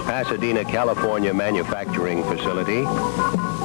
Airlines Pasadena, California manufacturing facility,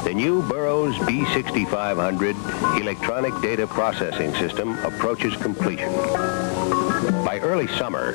the new Burroughs B6500 electronic data processing system approaches completion. By early summer,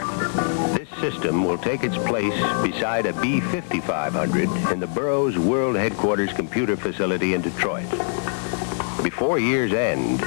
this system will take its place beside a B5500 in the Burroughs World Headquarters computer facility in Detroit. Before year's end,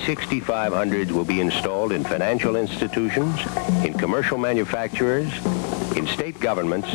B6500s will be installed in financial institutions, in commercial manufacturers, in state governments,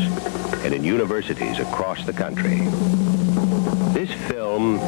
and in universities across the country. This film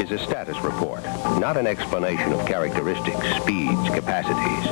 is a status report, not an explanation of characteristics, speeds, capacities.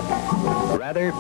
Rather,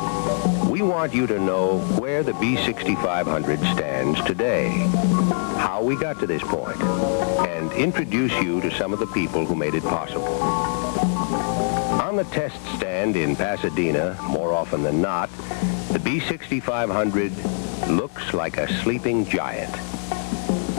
we want you to know where the B6500 stands today, how we got to this point, and introduce you to some of the people who made it possible. On the test stand in Pasadena, more often than not, the B6500 looks like a sleeping giant.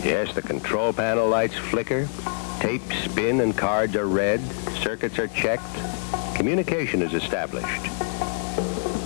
Yes, the control panel lights flicker, tapes spin and cards are read, circuits are checked, communication is established.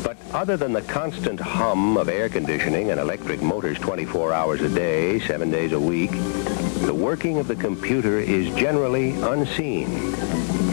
But other than the constant hum of air conditioning and electric motors 24 hours a day, seven days a week, the working of the computer is generally unseen,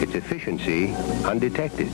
its efficiency undetected.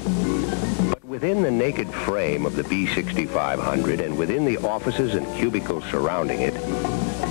But within the naked frame of the B6500 and within the offices and cubicles surrounding it,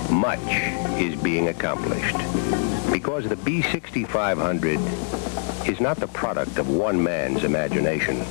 much is being accomplished. Because the B6500 is not the product of one man's imagination.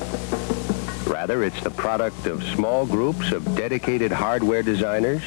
Rather, it's the product of small groups of dedicated hardware designers,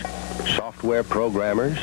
software programmers,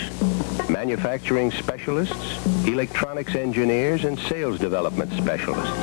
manufacturing specialists, electronics engineers, and sales development specialists,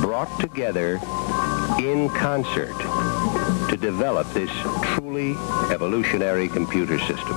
brought together in concert to develop this truly evolutionary computer system.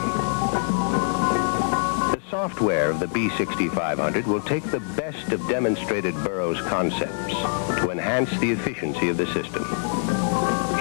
The software of the B6500 will take the best of demonstrated Burroughs concepts to enhance the efficiency of the system.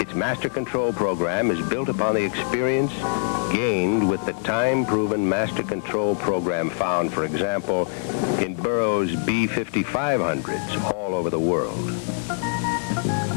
Its master control program is built upon the experience gained with the time-proven master control program found, for example, in Burroughs B5500s all over the world.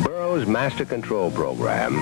Burroughs Master Control Program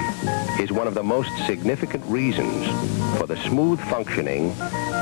is one of the most significant reasons for the smooth functioning,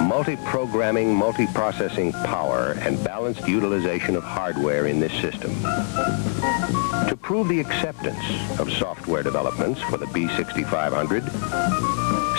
multi-programming, multi-processing power and balanced utilization of hardware in this system. To prove the acceptance of software developments for the B6500,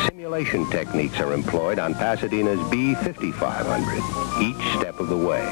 simulation techniques are employed on Pasadena's B5500, each step of the way.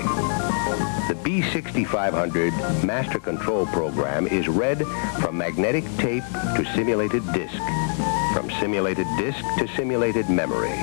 The B6500 Master Control Program is read from magnetic tape to simulated disk, from simulated disk to simulated memory.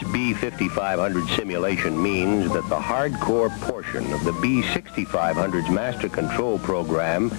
This B5500 simulation means that the hardcore portion of the B6500's master control program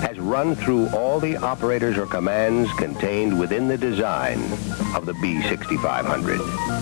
has run through all the operators or commands contained within the design of the B6500.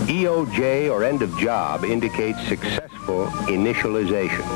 EOJ or end of job indicates successful initialization.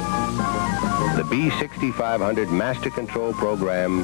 The B6500 master control program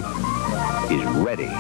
is ready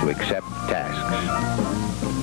to accept tasks.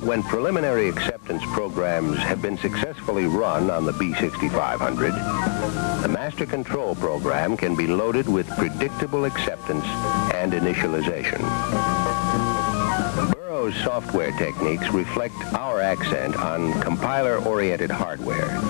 When preliminary acceptance programs have been successfully run on the B6500, the master control program can be loaded with predictable acceptance and initialization. Burroughs software techniques reflect our accent on compiler-oriented hardware.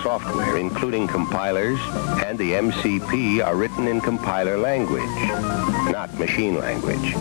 Software, including compilers and the MCP, are written in compiler language, not machine language.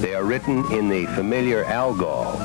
They are written in the familiar ALGOL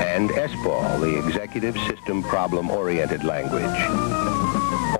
and ESPOL, the Executive System Problem-Oriented Language.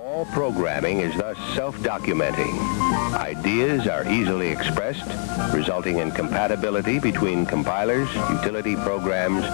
All programming is thus self-documenting. Ideas are easily expressed, resulting in compatibility between compilers, utility programs,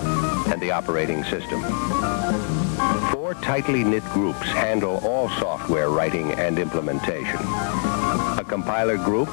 and the operating system. Four tightly knit groups handle all software writing and implementation. A compiler group,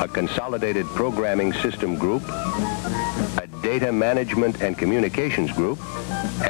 a consolidated programming system group, a data management and communications group,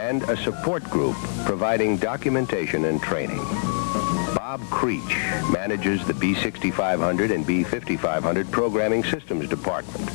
and a support group providing documentation and training. Bob Creech manages the B6500 and B5500 Programming Systems Department.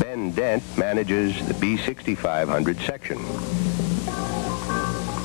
Ben Dent manages the B6500 section.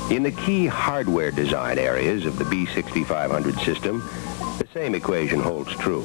In the key hardware design areas of the B6500 system, the same equation holds true.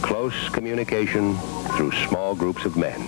Close communication through small groups of men.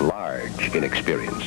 large in experience.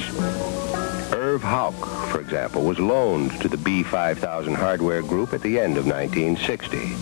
Irv Hauk, for example, was loaned to the B5000 hardware group at the end of 1960.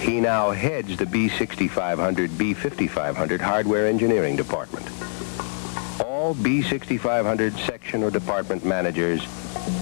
He now heads the B6500, B5500 hardware engineering department. All B6500 section or department managers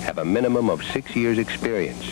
have a minimum of six years experience,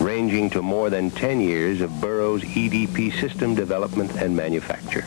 ranging to more than 10 years of Burroughs EDP system development and manufacture.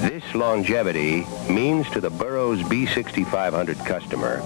This longevity means to the Burroughs B6500 customer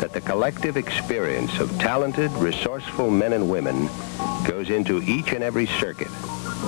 that the collective experience of talented, resourceful men and women goes into each and every circuit,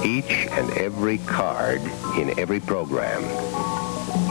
each and every card in every program.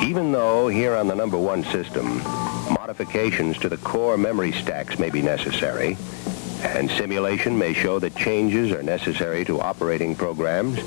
Even though here on the number one system, modifications to the core memory stacks may be necessary, and simulation may show that changes are necessary to operating programs,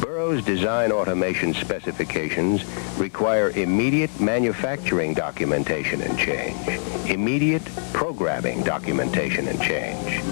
Burroughs design automation specifications require immediate manufacturing documentation and change, immediate programming documentation and change.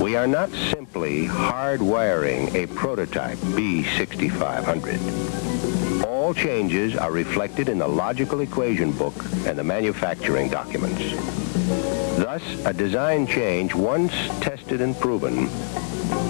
We are not simply hardwiring a prototype B6500. Changes are reflected in the logical equation book and the manufacturing documents. Thus, a design change, once tested and proven,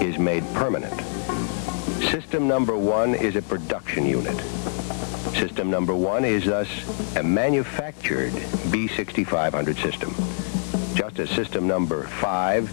is made permanent. System number one is a production unit. System number one is thus a manufactured B6500 system, just as system number 5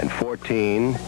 and 14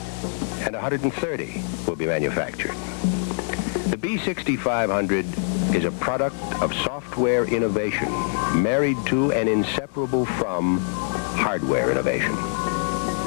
and 130 will be manufactured. The B6500 is a product of software innovation married to and inseparable from hardware innovation.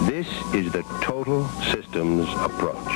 This is the total systems approach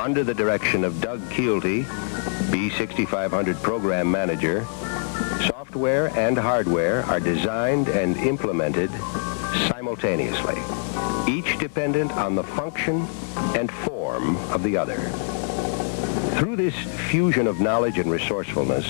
under the direction of Doug Kielty, B6500 program manager, software and hardware are designed and implemented simultaneously, each dependent on the function and form of the other. Through this fusion of knowledge and resourcefulness,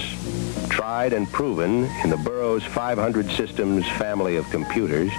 tried and proven in the Burroughs 500 Systems family of computers,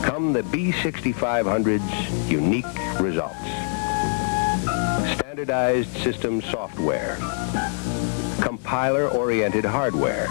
come the B6500's unique results. Standardized system software, compiler-oriented hardware,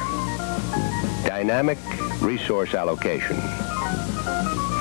dynamic resource allocation,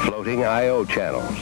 floating I.O. channels,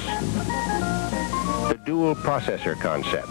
the dual processor concept,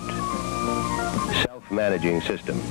self-managing systems.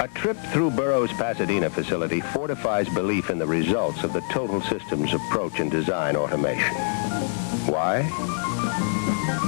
A trip through Burroughs' Pasadena facility fortifies belief in the results of the total systems approach and design automation. Why?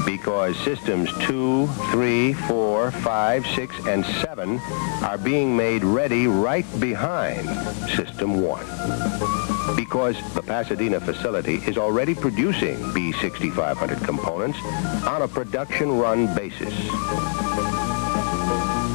because systems 2, 3, 4, 5, 6, and 7 are being made ready right behind System 1. Because the Pasadena facility is already producing B6500 components on a production run basis.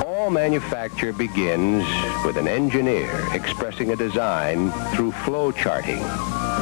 All manufacture begins with an engineer expressing a design through flow charting,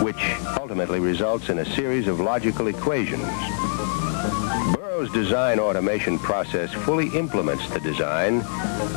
which ultimately results in a series of logical equations Burroughs' design automation process fully implements the design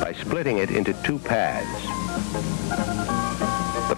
by splitting it into two paths.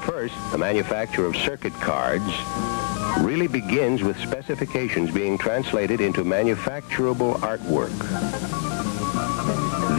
First, the manufacture of circuit cards, really begins with specifications being translated into manufacturable artwork.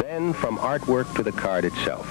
Then from artwork to the card itself.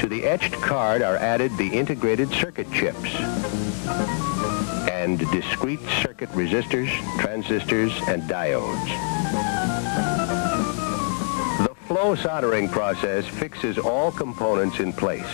To the etched card are added the integrated circuit chips and discrete circuit resistors, transistors, and diodes. Flow soldering process fixes all components in place.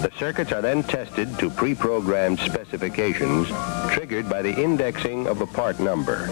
The circuits are then tested to pre-programmed specifications triggered by the indexing of the part number.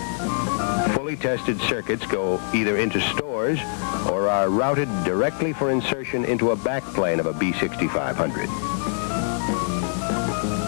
Fully tested circuits go either into stores or are routed directly for insertion into a backplane of a B6500.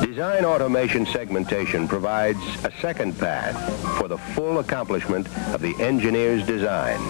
Design automation segmentation provides a second path for the full accomplishment of the engineer's design.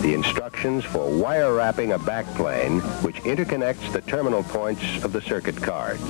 The instructions for wire wrapping a backplane which interconnects the terminal points of the circuit cards.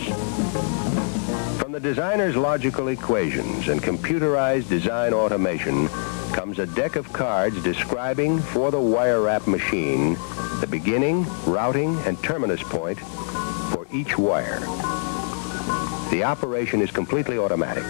From the designer's logical equations and computerized design automation comes a deck of cards describing for the wire wrap machine the beginning, routing, and terminus point for each wire. The operation is completely automatic.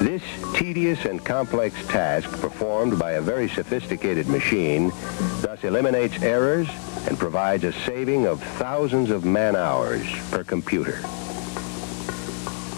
This tedious and complex task performed by a very sophisticated machine thus eliminates errors and provides a saving of thousands of man-hours per computer.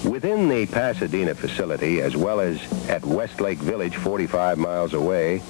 Within the Pasadena facility, as well as at Westlake Village 45 miles away,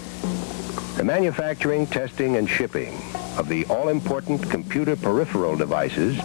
the manufacturing, testing, and shipping of the all-important computer peripheral devices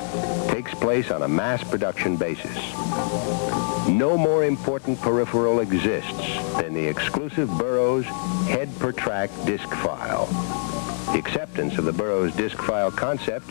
takes place on a mass production basis. No more important peripheral exists than the exclusive Burroughs head per track disk file. The acceptance of the Burroughs disk file concept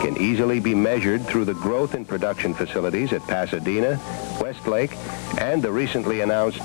can easily be measured through the growth in production facilities at Pasadena, Westlake, and the recently announced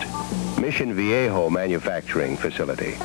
Mission Viejo manufacturing facility.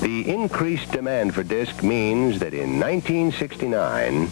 The increased demand for disk means that in 1969,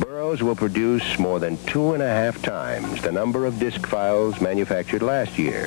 Burroughs will produce more than two and a half times the number of disk files manufactured last year.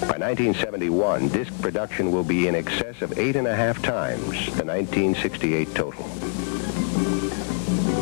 By 1971, disk production will be in excess of eight and a half times the 1968 total.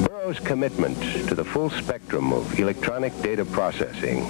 Burroughs' commitment to the full spectrum of electronic data processing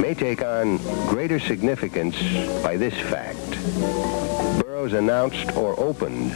may take on greater significance by this fact. Burroughs announced or opened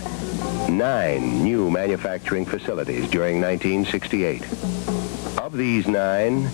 nine new manufacturing facilities during 1968. Of these nine,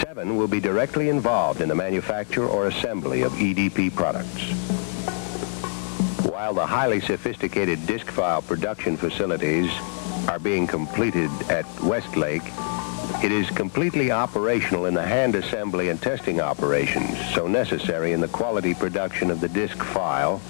seven will be directly involved in the manufacture or assembly of EDP products. While the highly sophisticated disk file production facilities are being completed at Westlake, it is completely operational in the hand assembly and testing operations, so necessary in the quality production of the disk file,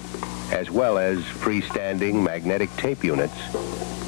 as well as freestanding magnetic tape units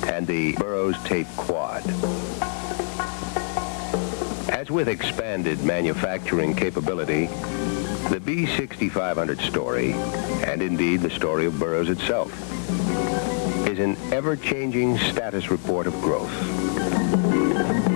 and the Burroughs Tape Quad. As with expanded manufacturing capability, the B6500 story, and indeed the story of Burroughs itself, is an ever-changing status report of growth. Growth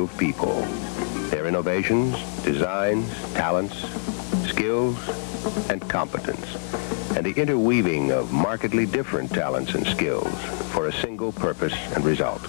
of people, their innovations, designs, talents, skills, and competence and the interweaving of markedly different talents and skills for a single purpose and result.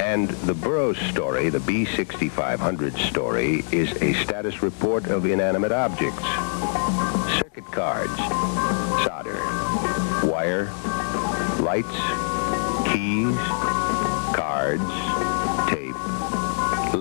And the Burroughs story, the B6500 story, is a status report of inanimate objects. Circuit cards, solder, wire, lights, keys, cards,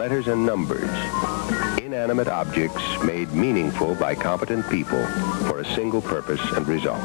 letters and numbers, inanimate objects made meaningful by competent people for a single purpose and result.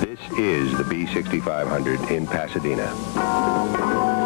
This is the B6500 in Pasadena.